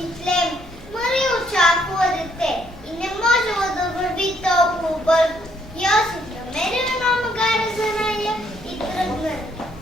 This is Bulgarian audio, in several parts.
обітлем. Мари очаква дете и не можела да върви толкова бързо. Йосиф намери една магара за нея и тръгна.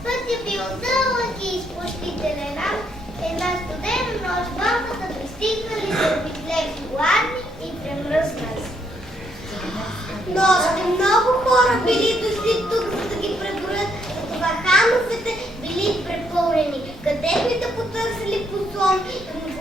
Път е бил дълъг и изплащителен. Една студена нощ банката пристигнали за обитлем гладни и премръзнали. Но още много хора били дошли тук, за да ги преборят, затова хановете били препълнени. Къде би да потърсили послон,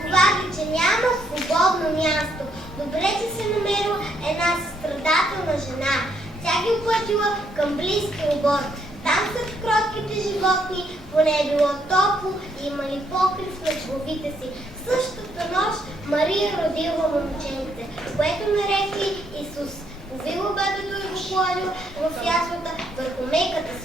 повади, че няма свободно място. Добре, че се намерила една състрадателна жена. Тя ги оплатила към близки обор. Там сред кротките животни поне е било топло и имали покрив над главите си. Същата нощ Мария родила момченце, което нарекли Исус. Повила бебето и го положила в яслата върху меката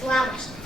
сламаща.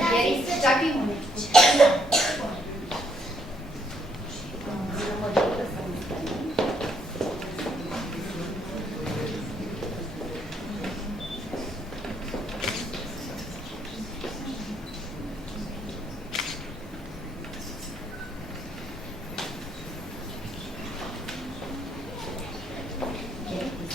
Yarısı. Jack'in onu.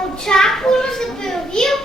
Неочаквано се появил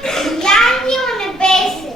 ангел небесен.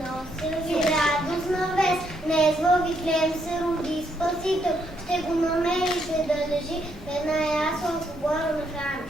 Носил ви радостна вест, днес във Вифлеем се роди Спасител. Ще го намерите да лежи в една ясла в обора на храна.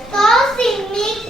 В този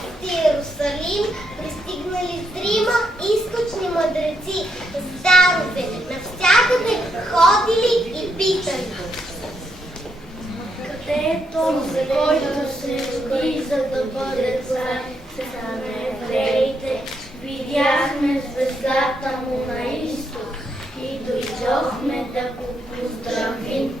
дойдохме да го поздравим.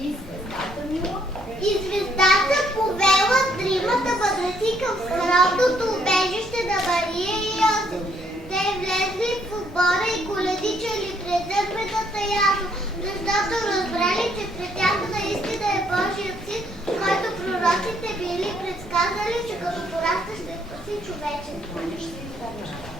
И звездата мила. И звездата повела тримата бъдреци към скалното убежище на Мария и Йосиф. Те влезли в отбора и коледичали пред зърбетата ясно, защото разбрали, че пред тях наистина е Божият син, който пророците били предсказали, че като порасте ще спаси човечеството.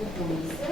O polícia.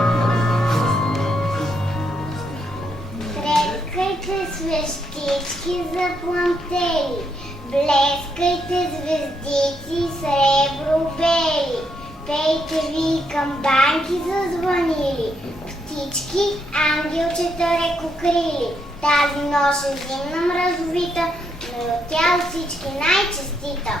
Звездици сребро-бели, пейте ви камбанки зазвънили, птички, ангелчета рекокрили. Тази нощ е зимна мразовита, но от тя всички най-честита.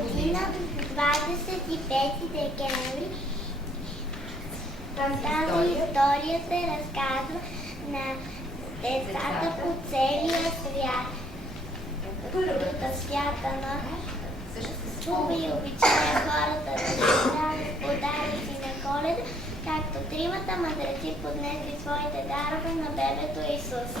Свята Матерці, поднесли своїх дарове на бебето Ісуса.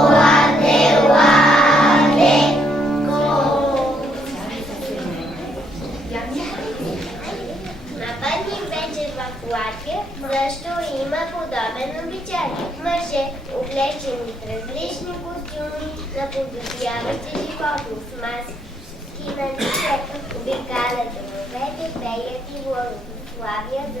Латвия, също има подобен обичай. Мъже, облечени в различни костюми, наподобяващи животни с маски на лице, обикалят домовете, пеят и благославят за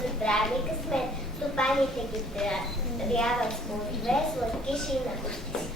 и късмет. Стопаните ги трябва с плодове, сладкиши и напитки.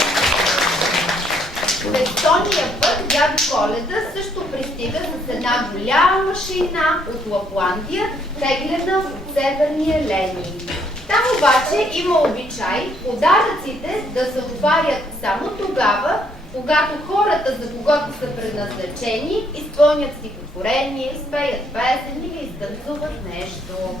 Също пристига с една голяма машина от Лапландия, теглена от северния Ленин. Там обаче има обичай подаръците да се отварят само тогава, когато хората, за когото са предназначени, изпълнят стихотворение, изпеят песен или изтанцуват нещо.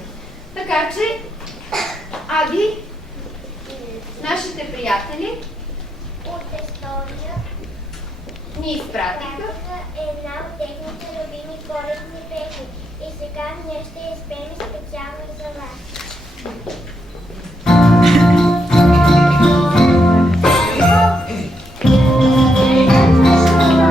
Така че, Ади, нашите приятели От Естония ни изпратиха Казаха една от